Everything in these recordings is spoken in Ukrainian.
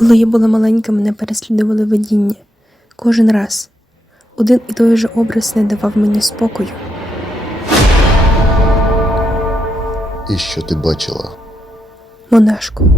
Коли я була маленька, мене переслідували видіння. Кожен раз. Один і той же образ не давав мені спокою. І що ти бачила? Монашку.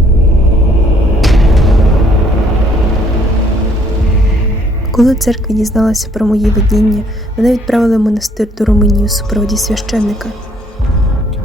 Коли церква дізналася про мої видіння, мене відправили в монастир до Румунії у супроводі священника.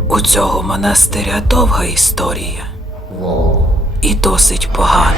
У цього монастиря довга історія. І досить погано.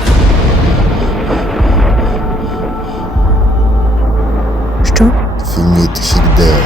Що? Фініт Хігдео.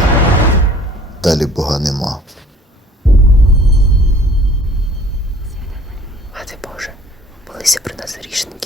Далі Бога нема. Мати Боже, молися про нас грішників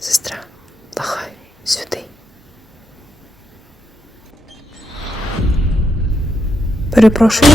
Сестра, лахай сюди. Перепрошую.